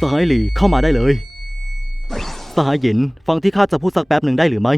สหายหลี่เข้ามาได้เลยสหายหยินฟังที่ข้าจะพูดสักแป๊บหนึ่งได้หรือไม่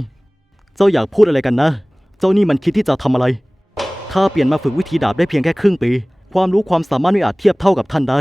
เจ้าอยากพูดอะไรกันนะ เจ้านี่มันคิดที่จะทำอะไรข้าเปลี่ยนมาฝึกวิธีดาบได้เพียงแค่ครึ่งปี ความรู้ความสามารถไม่อาจเทียบเท่ากับท่านได้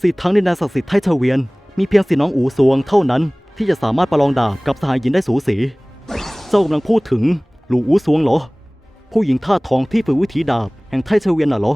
สิทธิ์ทั้งในแดนศักดิ์สิทธิ์ไทเฉวียน มีเพียงสิน้องอูซวงเท่านั้น ที่จะสามารถประลองดาบกับสหายหยินได้สูสี เจ้ากำลังพูดถึงหลูอูซวงเหรอ ผู้หญิงท่าทองที่ฝึกวิธีดาบแห่งไทเฉวียนน่ะเหรอ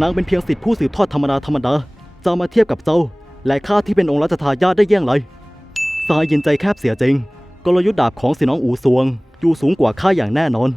นางเป็นเพียงสิทธิผู้สืบทอดธรรมดาธรรมดาจะมาเทียบกับเจ้า และข้าที่เป็นองค์รัชทายาทได้แย่งไรสายเย็นใจแคบเสียจริง กลยุทธ์ดาบของสิน้องอูซวงอยู่สูงกว่าข้าอย่างแน่นอน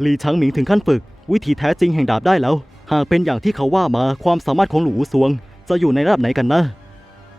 หลีช้างหมิงถึงขั้นฝึก วิธีแท้จริงแห่งดาบได้แล้ว หากเป็นอย่างที่เขาว่ามาความสามารถของหลูอูซวง จะอยู่ในระดับไหนกันนะ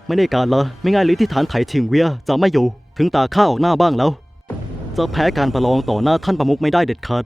ไม่ได้การละไม่ง่ายหรือที่ฐานไถชิงเวียจะไม่อยู่ ถึงตาข้าออกหน้าบ้างแล้ว จะแพ้การประลองต่อหน้าท่านประมุขไม่ได้เด็ดขาด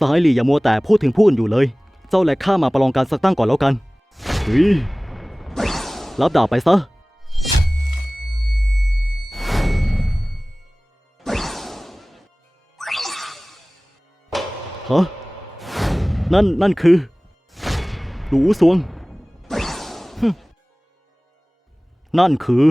สายหลี่อย่ามัวแต่พูดถึงผู้อื่นอยู่เลย เจ้าและข้ามาประลองการสักตั้งก่อนแล้วกันเฮ้ย รับดาบไปซะ ฮะ นั่น นั่นคือ หลูสวงฮนั่นคือ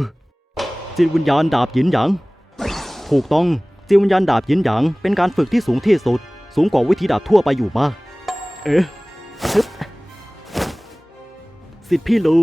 จิตวิญญาณดาบหยินหยาง ถูกต้อง จิตวิญญาณดาบหยินหยาง เป็นการฝึกที่สูงที่สุด สูงกว่าวิธีดาบทั่วไปอยู่มาก เอ๊ะฮึบสิทธิ์พี่ลู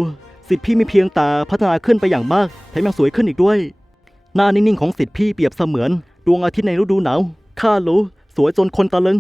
สิทธิ์พี่ม่เพียงแต่พัฒนาขึ้นไปอย่างมากแถมยังสวยขึ้นอีกด้วย หน้านิ่งๆของสิทธิ์พี่เปรียบเสมือน ดวงอาทิตย์ในฤดูหนาวข้ารู้สวยจนคนตะลึง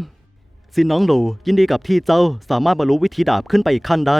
สิน้องหลูยินดีกับที่เจ้าสามารถบรรลุวิธีดาบขึ้นไปอีกขั้นได้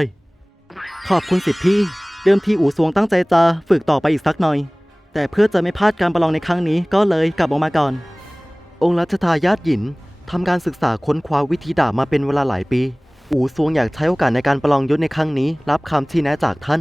ขอบคุณสิทธิ์พี่ เดิมทีอู่สวงตั้งใจจะฝึกต่อไปอีกสักหน่อย แต่เพื่อจะไม่พลาดการประลองในครั้งนี้ก็เลยกลับออกมาก่อน องค์รัชทายาทหยินทำการศึกษาค้นคว้าวิธีดาบมาเป็นเวลาหลายปี อู่ซวงอยากใช้โอกาสในการประลองยุทธในครั้งนี้ รับคำชี้แนะจากท่าน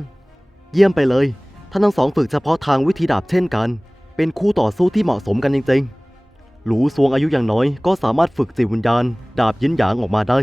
เยี่ยมไปเลย ท่านทั้งสองฝึกเฉพาะทางวิธีดาบเช่นกัน เป็นคู่ต่อสู้ที่เหมาะสมกันจริงๆ หลูซวงอายุอย่างน้อยก็สามารถฝึกจิตวิญญาณ ดาบยินหยางออกมาได้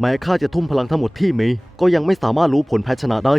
แม้ข้าจะทุ่มพลังทั้งหมดที่มี ก็ยังไม่สามารถรู้ผลแพ้ชนะได้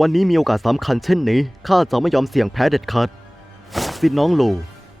วันนี้มีโอกาสสำคัญเช่นนี้ ข้าจะไม่ยอมเสี่ยงแพ้เด็ดขาดสิทธิน้องหลู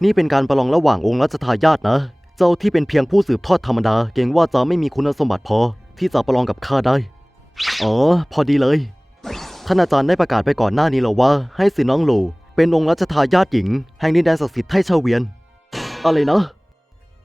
นี่เป็นการประลองระหว่างองค์รัชทายาทนะ เจ้าที่เป็นเพียงผู้สืบทอดธรรมดา เกรงว่าจะไม่มีคุณสมบัติพอที่จะประลองกับข้าได้ อ๋อ พอดีเลย ท่านอาจารย์ได้ประกาศไปก่อนหน้านี้แล้วว่า ให้สิน้องหลูเป็นองค์รัชทายาทหญิง แห่งดินแดนศักดิ์สิทธิ์ไทเฉาเวียน อะไรนะ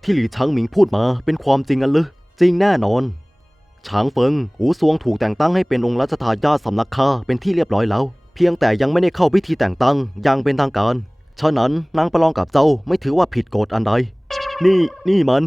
ที่หลีช้างหมิงพูดมาเป็นความจริงกันหรือจริงแน่นอนช้างเฟิงหูซวงถูกแต่งตั้งให้เป็นองค์รัชทายาทสำนักข้าเป็นที่เรียบร้อยแล้ว เพียงแต่ยังไม่ได้เข้าพิธีแต่งตั้งอย่างเป็นทางการ ฉะนั้นนางประลองกับเจ้าไม่ถือว่าผิดกฎอันใด นี่นี่มัน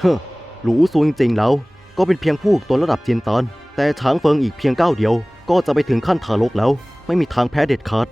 เฮ้อหลูซวงจริงๆแล้ว ก็เป็นเพียงผู้ตัวระดับเจียนตานแต่ช้างเฟิงอีกเพียงก้าวเดียว ก็จะไปถึงขั้นทารกแล้ว ไม่มีทางแพ้เด็ดขาด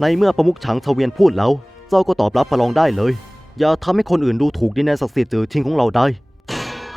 ในเมื่อประมุขฉางเฉวียนพูดแล้ว เจ้าก็ตอบรับประลองได้เลย อย่าทำให้คนอื่นดูถูกดินแดนศักดิ์สิทธิ์จือทิ้งของเราได้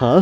ฮะ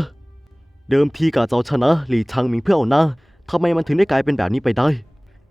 เดิมทีกะเจ้าชนะหลีชางมิงเพื่อเอาหน้าทำไมมันถึงได้กลายเป็นแบบนี้ไปได้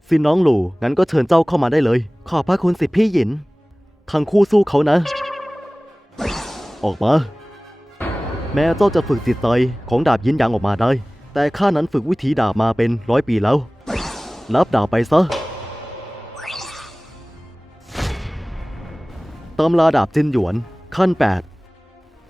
สิน้องหลู่งั้นก็เชิญเจ้าเข้ามาได้เลย ขอบพระคุณสิทธิพี่หยินทั้งคู่สู้เขานะ ออกมา แม้เจ้าจะฝึกจิตใจของดาบยินยางออกมาได้ แต่ข้านั้นฝึกวิธีดาบมาเป็นร้อยปีแล้ว รับดาบไปซะ ตำราดาบจินหยวน ขั้นแปด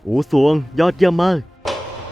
อูสวง ยอดเยี่ยมมาก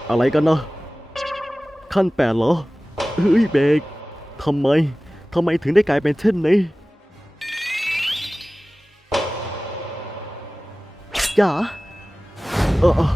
อะไรกันนะ ขั้นแปดเหรอ เฮ้ยเบรกทำไม ทำไมถึงได้กลายเป็นเช่นนี้อย่าเออเออ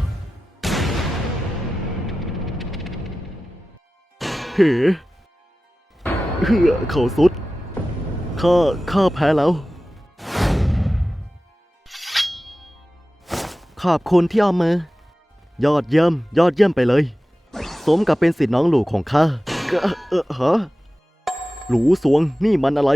เฮ้ เหือเขาสุด ข้า ข้าแพ้แล้ว ขอบคุณที่เอามือยอดเยี่ยม ยอดเยี่ยมไปเลย สมกับเป็นสิทธิ์น้องหลูของข้าก็เออฮะหลูสวงนี่มันอะไร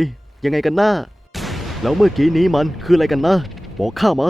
ยังไงกันหน้า แล้วเมื่อกี้นี้มันคืออะไรกันนะบอกข้ามา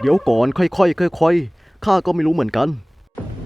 เดี๋ยวก่อนค่อยๆค่อยๆข้าก็ไม่รู้เหมือนกัน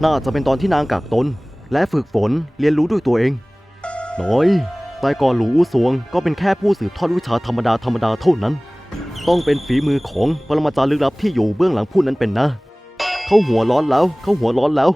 น่าจะเป็นตอนที่นางกักตน และฝึกฝนเรียนรู้ด้วยตัวเอง น้อย แต่ก่อนหลูอู่สวงก็เป็นแค่ผู้สืบทอดวิชาธรรมดาธรรมดาเท่านั้น ต้องเป็นฝีมือของปรมาจารย์ลึกลับที่อยู่เบื้องหลังผู้นั้นเป็นนะ เขาหัวร้อนแล้ว เขาหัวร้อนแล้ว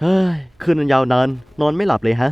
เฮ้ย คืนมันยาวนาน นอนไม่หลับเลยฮะ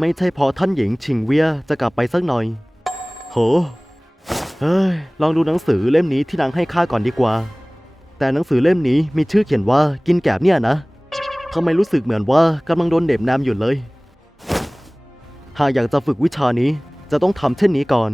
ไม่ใช่พอท่านหญิงชิงเวียจะกลับไปสักหน่อย โห เฮ้ย ลองดูหนังสือเล่มนี้ที่นางให้ข้าก่อนดีกว่า แต่แต่หนังสือเล่มนี้มีชื่อเขียนว่ากินแกบเนี่ยนะทำไมรู้สึกเหมือนว่ากำลังโดนเด็บแนมอยู่เลย หากอยากจะฝึกวิชานี้จะต้องทำเช่นนี้ก่อน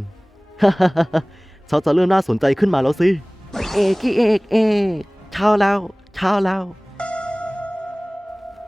เขาจะเริ่มน่าสนใจขึ้นมาแล้วสิ เอกอีเอกเอกเช้าแล้วเช้าแล้ว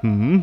หืม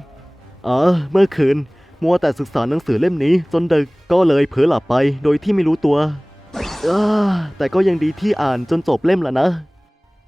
อ๋อเมื่อคืน มัวแต่ศึกษาหนังสือเล่มนี้จนดึกก็เลยเผลอหลับไปโดยที่ไม่รู้ตัวอาแต่ก็ยังดีที่อ่านจนจบเล่มแล้วนะ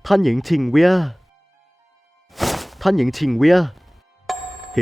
ท่านหญิงชิงเวีย ท่านหญิงชิงเวีย เห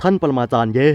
ท่านปรมาจารย์เย่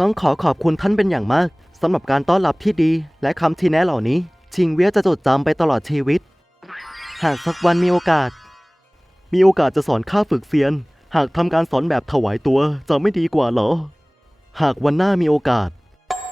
ต้องขอขอบคุณท่านเป็นอย่างมากสำหรับการต้อนรับที่ดีและคำชี้แนะเหล่านี้ ชิงเวียจะจดจำไปตลอดชีวิต หากสักวันมีโอกาส มีโอกาสจะสอนข้าฝึกเซียน หากทำการสอนแบบถวายตัวจะไม่ดีกว่าเหรอ หากวันหน้ามีโอกาส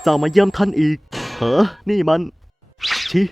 จะมาเยี่ยมท่านอีกเฮ้อนี่มัน ชิ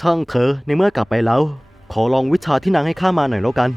ช่างเธอในเมื่อกลับไปแล้ว ขอลองวิชาที่นางให้ข้ามาหน่อยแล้วกัน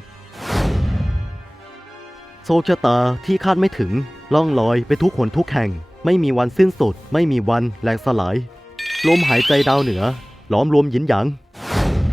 โชคชะตาที่คาดไม่ถึง ล่องลอยไปทุกหนทุกแห่ง ไม่มีวันสิ้นสุด ไม่มีวันแหลกสลาย ลมหายใจดาวเหนือล้อมรวมหยินหยาง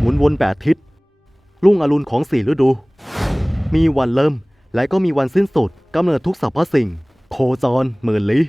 หมุนวนแปดทิศ รุ่งอรุณของสี่ฤดู มีวันเริ่มและก็มีวันสิ้นสุดกำเนิดทุกสรรพสิ่ง โคจรหมื่นลี้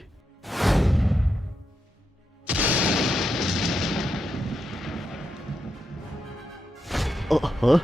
เออเฮ้อ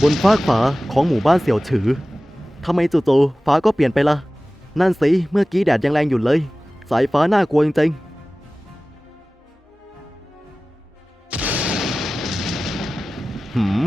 บนฟากฟ้าของหมู่บ้านเสี่ยวฉือทำไมจู่ๆฟ้าก็เปลี่ยนไปละนั่นสิเมื่อกี้แดดยังแรงอยู่เลย สายฟ้าน่ากลัวจริงๆหืม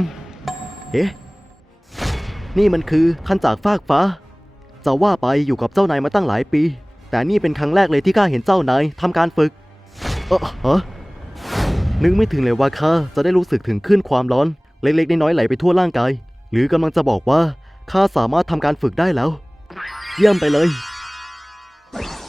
เอ๊ะนี่มันคือท่านจากฟากฟ้า จะว่าไปอยู่กับเจ้านายมาตั้งหลายปี แต่นี่เป็นครั้งแรกเลยที่ข้าเห็นเจ้านายทำการฝึก เออเฮะ นึกไม่ถึงเลยว่าข้าจะได้รู้สึกถึงคลื่นความร้อน เล็กๆน้อยๆไหลไปทั่วร่างกาย หรือกำลังจะบอกว่าข้าสามารถทำการฝึกได้แล้ว เยี่ยมไปเลย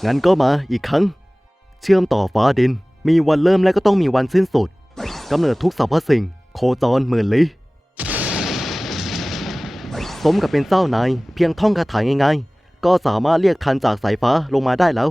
งั้นก็มาอีกครั้ง เชื่อมต่อฟ้าดิน มีวันเริ่มและก็ต้องมีวันสิ้นสุดกำเนิดทุกสรรพสิ่ง โคจรหมื่นลี้สมกับเป็นเจ้านาย เพียงท่องคาถาง่ายๆ ก็สามารถเรียกทันจากสายฟ้าลงมาได้แล้ว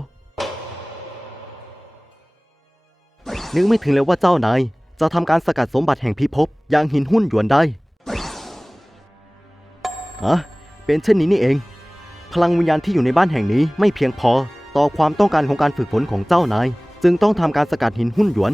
นึกไม่ถึงเลยว่าเจ้านายจะทำการสกัดสมบัติแห่งพิภพอย่างหินหุ้นหยวนได้อะเป็นเช่นนี้นี่เอง พลังวิญญาณที่อยู่ในบ้านแห่งนี้ไม่เพียงพอต่อความต้องการของการฝึกฝนของเจ้านาย จึงต้องทำการสกัดหินหุ้นหยวน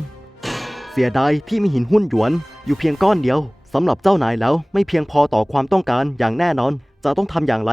เสียดายที่มีหินหุ้นหยวน อยู่เพียงก้อนเดียวสำหรับเจ้านายแล้วไม่เพียงพอต่อความต้องการอย่างแน่นอน จะต้องทำอย่างไร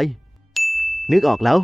นึกออกแล้ว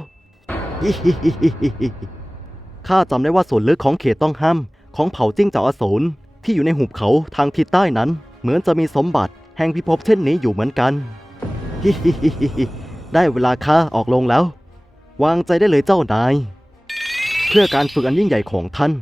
ข้าจำได้ว่าส่วนลึกของเขตต้องห้าม ของเผ่าจิ้งจอกอสูรที่อยู่ในหุบเขาทางทิศใต้นั้น เหมือนจะมีสมบัติแห่งพิภพเช่นนี้อยู่เหมือนกันได้เวลาข้าออกลงแล้ว วางใจได้เลยเจ้านาย เพื่อการฝึกอันยิ่งใหญ่ของท่าน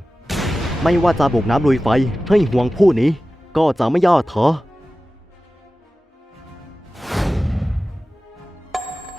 ไม่ว่าจะบุกน้ำลุยไฟให้ห่วงผู้นี้ ก็จะไม่ย่อท้อ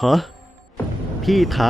ฮะพี่ทา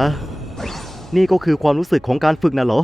นี่ก็คือความรู้สึกของการฝึกน่ะเหรอ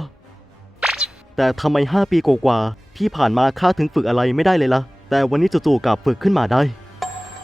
แต่ทำไมห้าปีกว่าๆที่ผ่านมาข้าถึงฝึกอะไรไม่ได้เลยล่ะ แต่วันนี้จู่ๆกลับฝึกขึ้นมาได้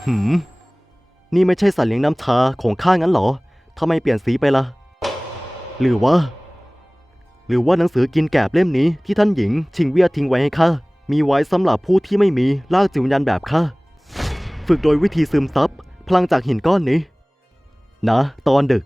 หืม นี่ไม่ใช่สัตว์เลี้ยงน้ำชาของข้างั้นเหรอทำไมเปลี่ยนสีไปล่ะ หรือว่า หรือว่าหนังสือกินแกบเล่มนี้ที่ท่านหญิง ชิงเวียทิ้งไว้ให้ข้า มีไว้สำหรับผู้ที่ไม่มีลากจิตวิญญาณแบบข้า ฝึกโดยวิธีซึมซับพลังจากหินก้อนนี้ นะ ตอนดึก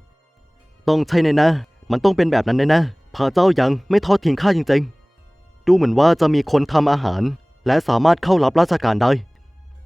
ต้องใช่แน่นะมันต้องเป็นแบบนั้นแน่นะ พระเจ้ายังไม่ทอดทิ้งข้าจริงๆ ดูเหมือนว่าจะมีคนทำอาหาร และสามารถเข้ารับราชการได้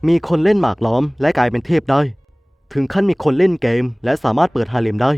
มีคนเล่นหมากล้อมและกลายเป็นเทพได้ ถึงขั้นมีคนเล่นเกม และสามารถเปิดฮาเลมได้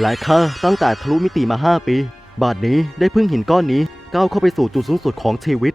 และข้าตั้งแต่ทะลุมิติมา 5 ปี บาดนี้ได้พึ่งหินก้อนนี้ก้าวเข้าไปสู่จุดสูงสุดของชีวิต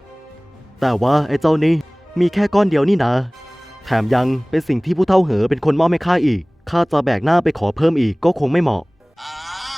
แต่ว่าไอ้เจ้านี้มีแค่ก้อนเดียวนี่นาแถมยังเป็นสิ่งที่ผู้เท่าเหอเป็นคนมอบให้ข้าอีก ข้าจะแบกหน้าไปขอเพิ่มอีกก็คงไม่เหมาะ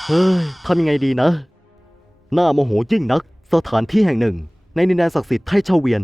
เฮ้ยทำยังไงดีนะ หน้าโมโหยิ่งนัก สถานที่แห่งหนึ่ง ในดินแดนศักดิ์สิทธิ์ไทเฉวียน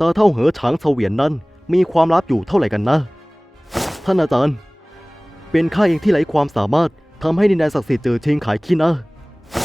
ตาเท่าเหอฉางเฉวียนนั้น มีความลับอยู่เท่าไหร่กันนะ ท่านอาจารย์ เป็นข้าเองที่ไร้ความสามารถทำให้ดินแดนศักดิ์สิทธิ์เจอชิงขายขี้นะ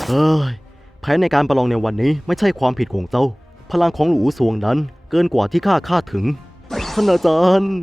เฮ้ย แผนในการประลองในวันนี้ไม่ใช่ความผิดของเจ้า พลังของหลูสวงนั้นเกินกว่าที่ข้าคาดถึง ท่านอาจารย์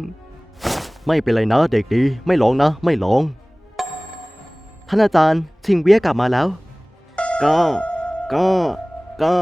ไม่เป็นไรนะเด็กดี ไม่ร้องนะ ไม่ร้อง ท่านอาจารย์ ชิงเวียกลับมาแล้ว ก็ ก็ ก็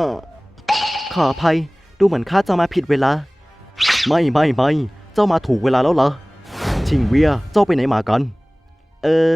ขออภัย ดูเหมือนข้าจะมาผิดเวลา ไม่ไม่ไม่เจ้ามาถูกเวลาแล้วเหรอ ชิงเวียเจ้าไปไหนมากัน เออ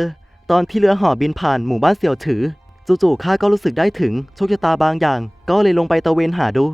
ตอนที่เรือห่อบินผ่านหมู่บ้านเสี่ยวถือ จู่ๆข้าก็รู้สึกได้ถึงโชคชะตาบางอย่าง ก็เลยลงไปตะเวนหาดู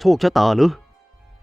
โชคชะตาหรือ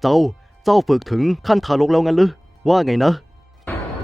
เจ้า เจ้าฝึกถึงขั้นทารกแล้วงั้นหรือ ว่าไงนะ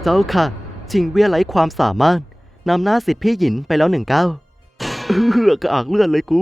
เจ้าค่ะ ชิงเวียไร้ความสามารถ นำหน้าสิทธิ์พี่หยินไปแล้วหนึ่งเก้าวเออกระอากเลือดเลยกู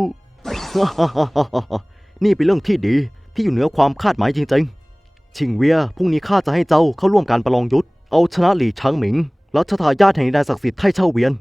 นี่เป็นเรื่องที่ดีที่อยู่เหนือความคาดหมายจริงๆ ชิงเวียพรุ่งนี้ข้าจะให้เจ้าเข้าร่วมการประลองยุทธเอาชนะหลี่ช้างหมิงรัชทายาทแห่งนแดนศักดิ์สิทธิ์ไทเช่าเวียน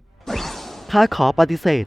ข้าขอปฏิเสธ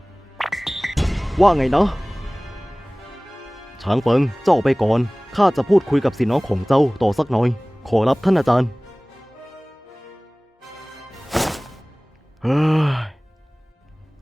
ว่าไงเนาะช้างเฟิงเจ้าไปก่อนข้าจะพูดคุยกับสิน้องของเจ้าต่อสักหน่อย ขอรับท่านอาจารย์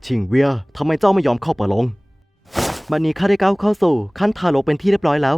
ชิงเวียทำไมเจ้าไม่ยอมเข้าประลงบัดนี้ข้าได้ก้าวเข้าสู่ขั้นทารกเป็นที่เรียบร้อยแล้ว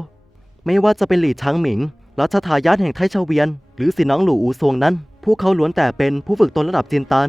ไม่ว่าจะเป็นหลี่ช้างหมิงรัชทายาทแห่งไทเชาเวียน หรือสิน้องหลู่อูซวงนั้น พวกเขาล้วนแต่เป็นผู้ฝึกตนระดับจินตาน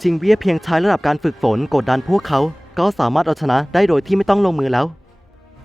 ชิงเวียเพียงใช้ระดับการฝึกฝนกดดันพวกเขา ก็สามารถเอาชนะได้โดยที่ไม่ต้องลงมือแล้ว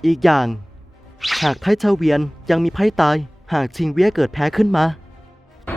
อีกอย่าง หากไทเชาเวียนยังมีไพ่ตาย หากชิงเวียเกิดแพ้ขึ้นมา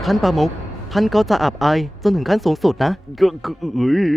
ท่านประมุก ท่านก็จะอับอายจนถึงขั้นสูงสุดนะ ก็คือเอ้ย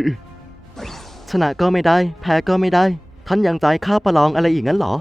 ชนะก็ไม่ได้ แพ้ก็ไม่ได้ ท่านยังใจายค่าประลองอะไรอีกงั้นเหรอ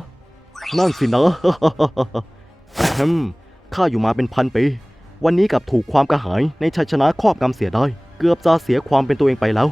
นั่นสินะอืมข้าอยู่มาเป็นพันปี วันนี้กลับถูกความกระหายในชัยชนะครอบกำเสียได้ เกือบจะเสียความเป็นตัวเองไปแล้ว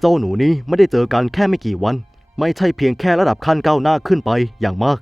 เจ้าหนูนี้ไม่ได้เจอกันแค่ไม่กี่วัน ไม่ใช่เพียงแค่ระดับขั้นก้าวหน้าขึ้นไปอย่างมาก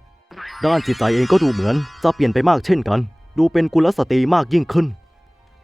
ด้านจิตใจเองก็ดูเหมือนจะเปลี่ยนไปมากเช่นกัน ดูเป็นกุลสตรีมากยิ่งขึ้น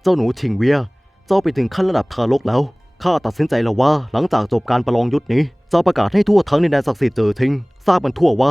เจ้าหนูชิงเวีย เจ้าไปถึงขั้นระดับทารกแล้ว ข้าตัดสินใจแล้วว่าหลังจากจบการประลองยุทธนี้ จะประกาศให้ทั่วทั้งในแดนศักดิ์สิทธิ์เจอทิ้งทราบมันทั่วว่า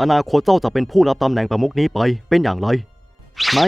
อนาคตเจ้าจะเป็นผู้รับตำแหน่งประมุขนี้ไปเป็นอย่างไร ไม่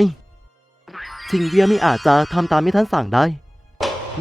ชิงเวียไม่อาจจะทำตามที่ท่านสั่งได้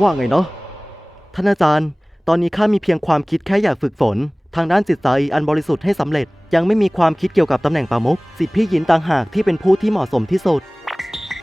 ว่าไงเนาะท่านอาจารย์ ตอนนี้ข้ามีเพียงความคิดแค่อยากฝึกฝน ทางด้านจิตใจอันบริสุทธิ์ให้สำเร็จ ยังไม่มีความคิดเกี่ยวกับตำแหน่งประมุขสิทธิพี่หยินต่างหากที่เป็นผู้ที่เหมาะสมที่สุด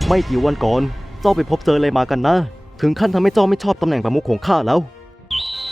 ไม่กี่วันก่อน เจ้าไปพบเจออะไรมากันนะ ถึงขั้นทำให้เจ้าไม่ชอบตำแหน่งประมุขของข้าแล้ว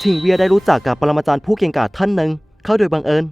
ชิงเวียได้รู้จักกับปรมาจารย์ผู้เก่งกาจท่านหนึ่งเข้าโดยบังเอิญ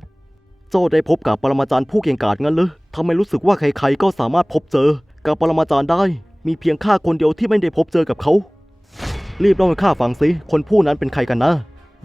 เจ้าได้พบกับปรมาจารย์ผู้เก่งกาจงั้นหรือทำไมรู้สึกว่าใครๆก็สามารถพบเจอ กับปรมาจารย์ได้ มีเพียงข้าคนเดียวที่ไม่ได้พบเจอกับเขา รีบเล่าให้ข้าฟังสิคนผู้นั้นเป็นใครกันนะ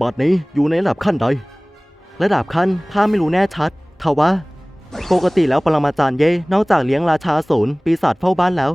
บัดนี้อยู่ในระดับขั้นใด ระดับขั้นข้าไม่รู้แน่ชัดทว่าปกติแล้วปรมาจารย์เย่นอกจากเลี้ยงราชาศูนย์ปีศาจเฝ้าบ้านแล้ว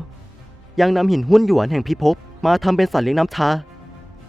ยังนำหินหุ้นหยวนแห่งพิภพมาทำเป็นสัตว์เลี้ยงน้ำชา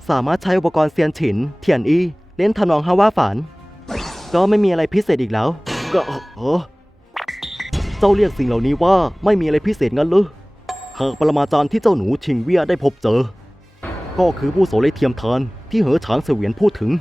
สามารถใช้อุปกรณ์เซียนฉิน เทียนอีเล่นทำนองฮาว่าฝัน ก็ไม่มีอะไรพิเศษอีกแล้ว ก็เออเจ้าเรียกสิ่งเหล่านี้ว่าไม่มีอะไรพิเศษงั้นหรือหากปรมาจารย์ที่เจ้าหนูชิงเวียได้พบเจอ ก็คือผู้โสเลเทียมทานที่เหอฉางเสวียนพูดถึง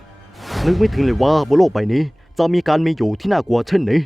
นึกไม่ถึงเลยว่าบนโลกใบนี้ จะมีการมีอยู่ที่น่ากลัวเช่นนี้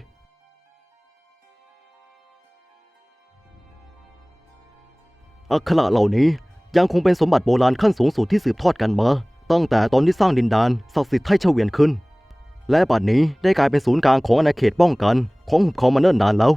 อักขระเหล่านี้ยังคงเป็นสมบัติโบราณขั้นสูงสุดที่สืบทอดกันมา ตั้งแต่ตอนที่สร้างดินแดนศักดิ์สิทธิ์ไทเฉวียนขึ้น และบัดนี้ได้กลายเป็นศูนย์กลางของอาณาเขตป้องกัน ของหุบเขามาเนิ่นนานแล้ว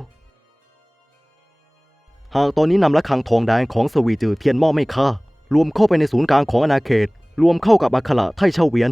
หากตอนนี้นำระฆังทองแดงของสวีจือเทียนหม้อไม่ค่ารวมเข้าไปในศูนย์กลางของอาณาเขต รวมเข้ากับอักขระไทเฉวียน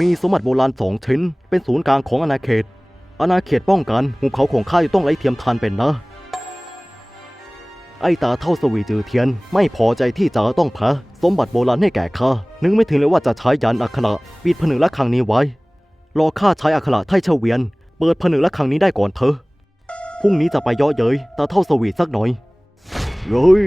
มีสมบัติโบราณสองชิ้น เป็นศูนย์กลางของอาณาเขตอาณาเขตป้องกันหุบเขาของข้าจะต้องไร้เทียมทานเป็นนะ ไอ้ตาเท่าสวีจือเทียน ไม่พอใจที่จะต้องแพ้สมบัติโบราณให้แก่ข้านึกไม่ถึงเลยว่าจะใช้ยันอักขระปิดผนึกละครังนี้ไว้ รอข้าใช้อักขระไทเฉวียน เปิดผนึกละครังนี้ได้ก่อนเถอะพรุ่งนี้จะไปย่อเย้ยตาเท่าสวีสักหน่อยเฮ้ย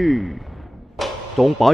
จงไป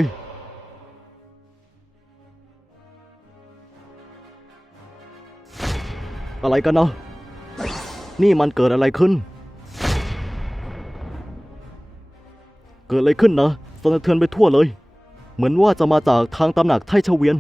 อะไรกันนะ นี่มันเกิดอะไรขึ้น เกิดอะไรขึ้นนะสะเทือนไปทั่วเลย เหมือนว่าจะมาจากทางตำหนักไทเฉวียน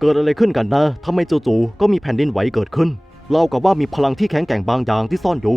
เกิดอะไรขึ้นกันนะทำไมจู่ๆก็มีแผ่นดินไหวเกิดขึ้นเล่ากับว่ามีพลังที่แข็งแกร่งบางอย่างที่ซ่อนอยู่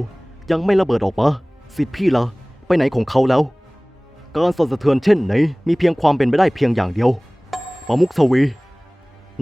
ยังไม่ระเบิดออกมาสิทธิ์พี่ละไปไหนของเขาแล้ว การสั่นสะเทือนเช่นไหนมีเพียงความเป็นไปได้เพียงอย่างเดียวปามุกสวี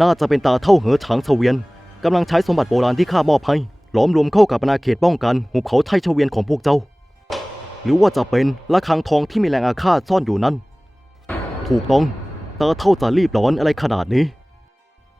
น่าจะเป็นตาเท่าเหอฉางเสวียนกำลังใช้สมบัติโบราณที่ข้ามอบให้หลอมรวมเข้ากับอาณาเขตป้องกันหุบเขาไทเฉวียนของพวกเจ้า หรือว่าจะเป็นระฆังทองที่มีแรงอาฆาตซ่อนอยู่นั้น ถูกต้องตาเท่าจะรีบร้อนอะไรขนาดนี้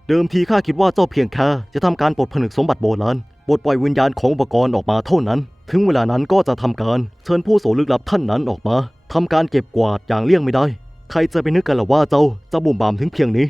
เดิมทีข้าคิดว่าเจ้าเพียงแค่จะทำการปลดผนึกสมบัติโบราณปลดปล่อยวิญญาณของอุปกรณ์ออกมาเท่านั้น ถึงเวลานั้นก็จะทำการเชิญผู้โสลึกลับท่านนั้นออกมาทำการเก็บกวาดอย่างเลี่ยงไม่ได้ ใครจะไปนึกกันล่ะว่าเจ้าจะบุ่มบามถึงเพียงนี้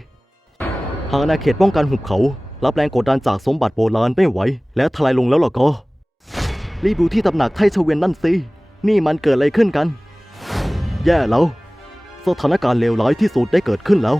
หากอาณาเขตป้องกันหุบเขา รับแรงกดดันจากสมบัติโบราณไม่ไหว และทลายลงแล้วล่ะก็รีบดูที่ตำหนักไทเชเวียนนั่นสิ นี่มันเกิดอะไรขึ้นกัน แย่แล้ว สถานการณ์เลวร้ายที่สุดได้เกิดขึ้นแล้ว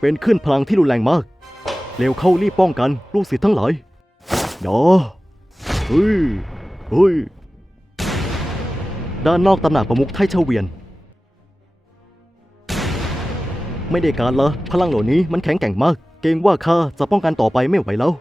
เป็นขึ้นพลังที่รุนแรงมาก เร็วเข้ารีบป้องกันลูกศิษย์ทั้งหลายยอเฮ้ยเฮ้ย ด้านนอกตำหนักประมุขไทเชเวียน ไม่ได้การละพลังเหล่านี้มันแข็งแกร่งมาก เกรงว่าข้าจะป้องกันต่อไปไม่ไหวแล้ว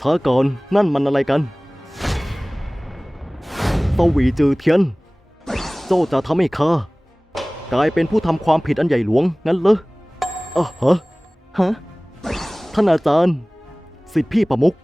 ช้าก่อนนั่นมันอะไรกัน ตวีจือเทียน เจ้าจะทำให้ข้ากลายเป็นผู้ทำความผิดอันใหญ่หลวงงั้นเหรออะฮะฮะท่านอาจารย์ สิทธิพี่ประมุข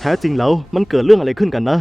แท้จริงแล้วมันเกิดเรื่องอะไรขึ้นกันนะ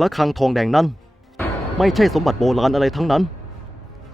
ละคังทองแดงนั่น ไม่ใช่สมบัติโบราณอะไรทั้งนั้น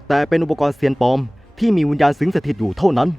แต่เป็นอุปกรณ์เซียนปลอมที่มีวิญญาณสิงสถิตอยู่เท่านั้น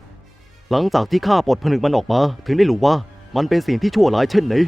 หลังจากที่ข้าปลดผนึกมันออกมา ถึงได้รู้ว่ามันเป็นสิ่งที่ชั่วร้ายเช่นนี้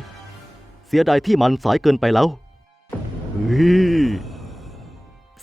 เสียดายที่มันสายเกินไปแล้ว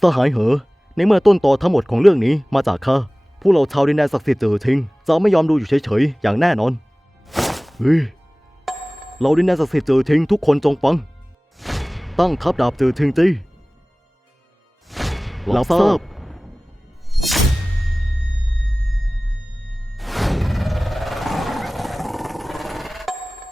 สหายเหอ ในเมื่อต้นตอทั้งหมดของเรื่องนี้มาจากข้าผู้เราชาวดินแดนศักดิ์สิทธิ์เจอทิ้งจะไม่ยอมดูอยู่เฉยๆอย่างแน่นอนเฮ้ยเราดินแดนศักดิ์สิทธิ์เจอทิ้งทุกคนจงฟัง ตั้งทัพดาบเจอทิ้งจี้รับทราบ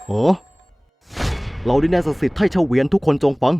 โอ้เราดินแดนศักดิ์สิทธิ์ไทเช่าเวียนทุกคนจงฟัง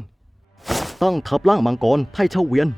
ตั้งทัพล่างมังกรไทเช่าเวียน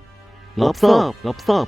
รับทราบ รับทราบ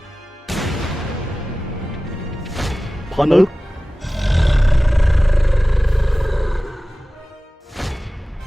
พานึก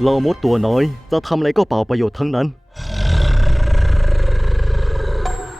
เรามดตัวน้อย จะทำอะไรก็เปล่าประโยชน์ทั้งนั้น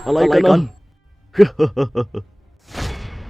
อะไรกัน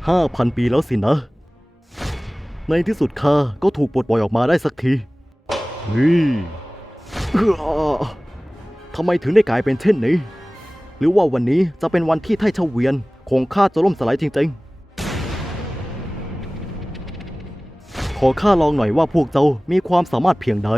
ห้าพันปีแล้วสินะ ในที่สุดข้าก็ถูกปลดปล่อยออกมาได้สักทีเฮ้ยเอ้อ ทำไมถึงได้กลายเป็นเช่นนี้ หรือว่าวันนี้จะเป็นวันที่ไทเชาเวียนคงข้าจะล่มสลายจริงๆ ขอข้าลองหน่อยว่าพวกเจ้ามีความสามารถเพียงใด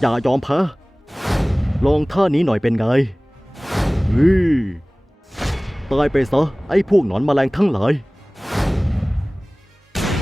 อย่ายอมแพ้ลองท่านี้หน่อยเป็นไงตายไปซะไอ้พวกหนอนแมลงทั้งหลาย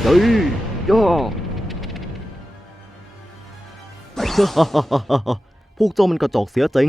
เฮ้ยย่อ พวกเจ้ามันกระจอกเสียจริง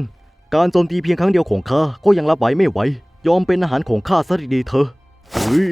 การโจมตีเพียงครั้งเดียวของข้าก็ยังรับไหวไม่ไหว ยอมเป็นอาหารของข้าซะดีๆเถอะเฮ้ย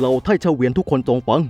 เราไทเชเวียนทุกคนจงฟัง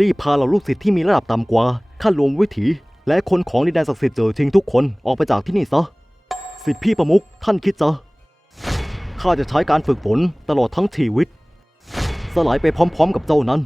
รีบพาเราลูกศิษย์ที่มีระดับต่ำกว่าข้ารวมวิถี และคนของดินแดนศักดิ์สิทธิ์เจอทิ้งทุกคนออกไปจากที่นี่ซะสิทธิพี่ประมุขท่านคิดจะข้าจะใช้การฝึกฝนตลอดทั้งชีวิต สลายไปพร้อมๆกับเจ้านั้น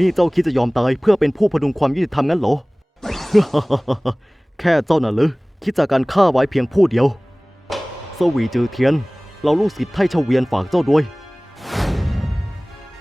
นี่เจ้าคิดจะยอมตายเพื่อเป็นผู้พดุงความยุติธรรมงั้นเหรอ แค่เจ้าน่ะหรือคิดจากการฆ่าไว้เพียงผู้เดียว สวีจือเทียน เราลูกศิษย์ไทเฉวียนฝากเจ้าด้วย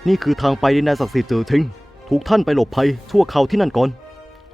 นี่คือทางไปดินแดนศักดิ์สิทธิ์เจอทิ้ง ถูกท่านไปหลบภัยชั่วคราวที่นั่นก่อน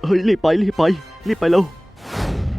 เฮ้ยรีบไปรีบไป รีบไปแล้ว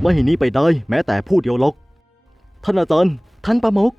ไม่ให้นี้ไปได้แม้แต่ผู้เดียวหรอก ท่านอาจารย์ ท่านประมุข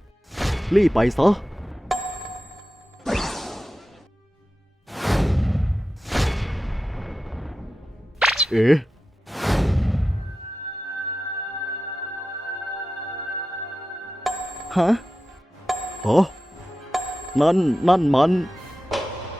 รีบไปซะเอ๊ะ ฮะฮะนั่นนั่นมัน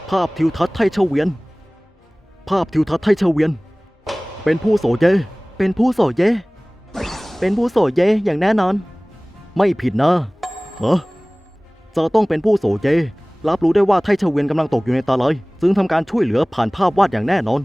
ภาพทิวทัศน์ไทเชาเวียน ภาพทิวทัศน์ไทเชาเวียน เป็นผู้โสเย เป็นผู้โสเย เป็นผู้โสเยอย่างแน่นอน ไม่ผิดนะฮะจะต้องเป็นผู้โสเย รับรู้ได้ว่าไทเชาเวียนกำลังตกอยู่ในตาลายจึงทำการช่วยเหลือผ่านภาพวาดอย่างแน่นอน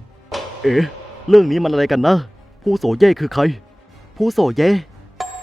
เอ๊ะเรื่องนี้มันอะไรกันนะ ผู้โสเยคือใคร ผู้โสเย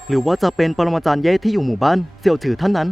หรือว่าจะเป็นปรมาจารย์เยที่อยู่หมู่บ้านเสี่ยวถือท่านนั้น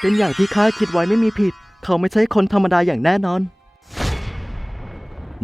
เป็นอย่างที่ข้าคิดไว้ไม่มีผิด เขาไม่ใช่คนธรรมดาอย่างแน่นอน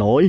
น้อย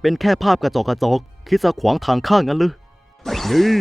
เป็นแค่ภาพกระจกกระจก คิดจะขวางทางข้างั้นหรือนี่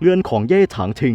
เรือนของเย่ฉางชิง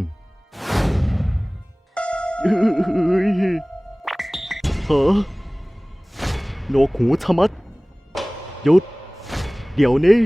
เฮ้อโหนวกหูชะมัดหยุด เดี๋ยวนี้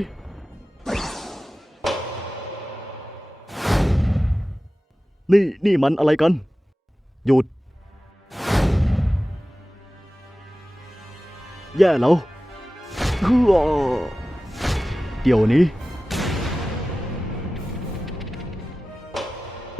นี่นี่มันอะไรกัน หยุด แย่แล้วฮึ่อเดี๋ยวนี้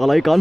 อะไรกัน